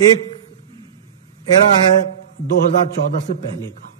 एक एरा है 2014 से पहले का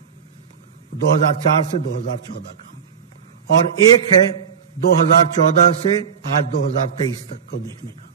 2004 से 2014 का, और एक है 2014 से आज 2023 तक को देखने का।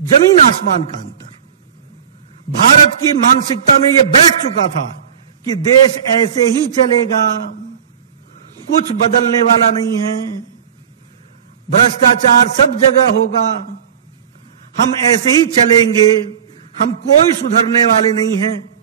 ज़मीन आसमान का अंतर। भारत की मानसिकता में यह बैठ चुका था कि देश ऐसे ही चलेगा। कुछ बदलने वाला नहीं है। भ्रष्टाचार सब जगह होगा। हम ऐसे ही चलेंगे, हम कोई सुधरने वाले नहीं हैं।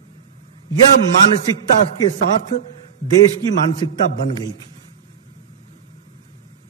यह मानसिकता के साथ देश की मानसिकता बन गई थी।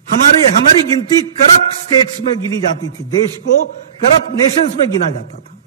हमारे, हमारी गिनती करप्ट स्टेट्स में गिनी जाती थी। देश को करप्ट नेशंस में गिना जाता था।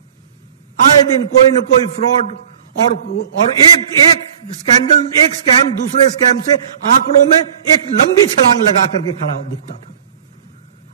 आए दिन कोई न कोई फ्रॉड और और एक एक स्कैंडल, एक स्कैम दूसरे स्कैम से आंकड़ों में एक लंबी छलांग लगा करके खड़ा दिखता था।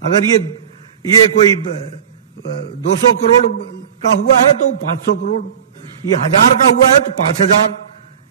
अगर ये ये कोई 200 करोड़ का हुआ है तो 500 करोड़। ये हज़ार का हुआ है तो 5000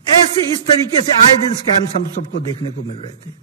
ऐसे इस तरीके से आए दिन स्कैम्स हम सबको देखने को मिल रहे थे।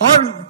और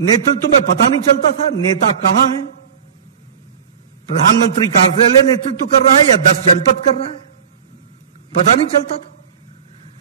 नेतृत्व में पता नहीं चलता था, नेता कहाँ है? प्रधानमंत्री कार्यालय नेतृत्व कर रहा है या दस जनपद कर रहा है? पता नहीं चलता था।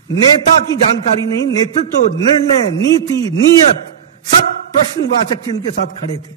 नेता की जानकारी नहीं, नेतृत्व, निर्णय, नीति, नियत, सब प्रश्नवाचक चिन्ह के साथ खड़े थे।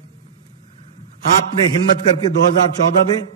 आपने हिम्मत करके 2014 में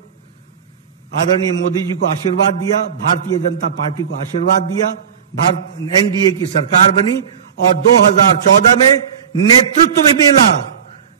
आदरणीय मोदी जी को आशीर्वाद दिया, भारतीय जनता पार्टी को आशीर्वाद दिया, भारत, एनडीए की सरकार बनी और 2014 में नेतृत्व भी मिला,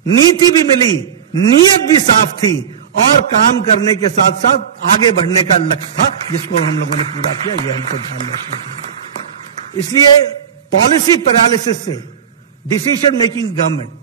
नीति भी मिली, नीयत भी साफ़ थी और काम करने के साथ साथ आगे बढ़ने का लक्ष्य था, जिसको हम लोगों ने पूरा किया यह हमको ध्यान रखना चाहिए। इसलिए पॉलिसी पैरालिसिस से decision making government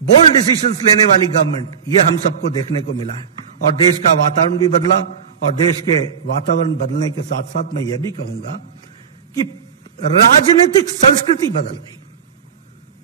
bold decisions लेने वाली गवर्नमेंट यह हम सबको देखने को मिला है। और देश का वातावरण भी बदला, और देश के वातावरण बदलने के साथ साथ मैं यह भी कहूँगा कि राजनीतिक संस्कृति बदल गई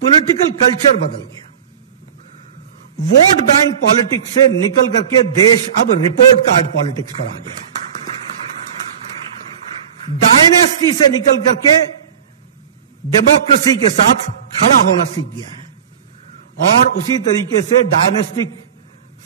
पॉलिटिकल कल्चर बदल गया। वोट बैंक पॉलिटिक्स से निकल करके देश अब रिपोर्ट कार्ड पॉलिटिक्स पर आ गया। डायनेस्टी से निकल करके डेमोक्रेसी के साथ खड़ा होना सीख गया है। और उसी तरीके से डायनेस्टिक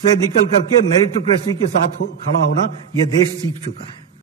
से निकल करके मेरिटोक्रेसी के साथ हो, खड़ा होना यह देश सीख चुका है।